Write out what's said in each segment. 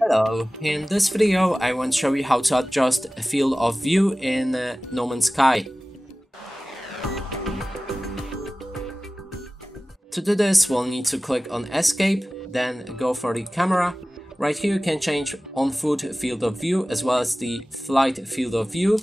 Hello, in this video I want to show you how to adjust field of view in uh, No Man's Sky. To do this we'll need to click on escape, then go for the camera. Right here you can change on foot field of view as well as the flight field of view.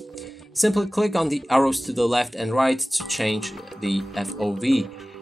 Simply click on the arrows to the left and right to change the FOV.